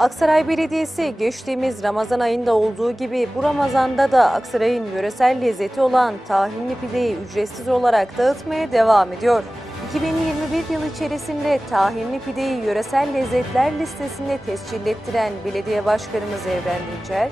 Aksaray Belediyesi geçtiğimiz Ramazan ayında olduğu gibi bu Ramazan'da da Aksaray'ın yöresel lezzeti olan tahinli pideyi ücretsiz olarak dağıtmaya devam ediyor. 2021 yılı içerisinde tahinli pideyi yöresel lezzetler listesinde tescil ettiren Belediye Başkanımız Evren Dinçer,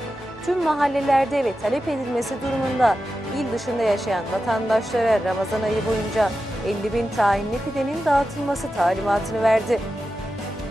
tüm mahallelerde ve talep edilmesi durumunda il dışında yaşayan vatandaşlara Ramazan ayı boyunca 50 bin tahinli pidenin dağıtılması talimatını verdi.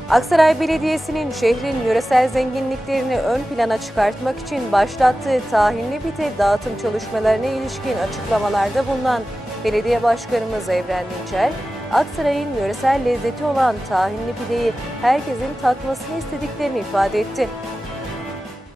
Aksaray Belediyesi'nin şehrin yöresel zenginliklerini ön plana çıkartmak için başlattığı tahinli pide dağıtım çalışmalarına ilişkin açıklamalarda bulunan Belediye Başkanımız Evren Dinçer, Aksaray'ın yöresel lezzeti olan tahinli pideyi herkesin tatmasını istediklerini ifade etti.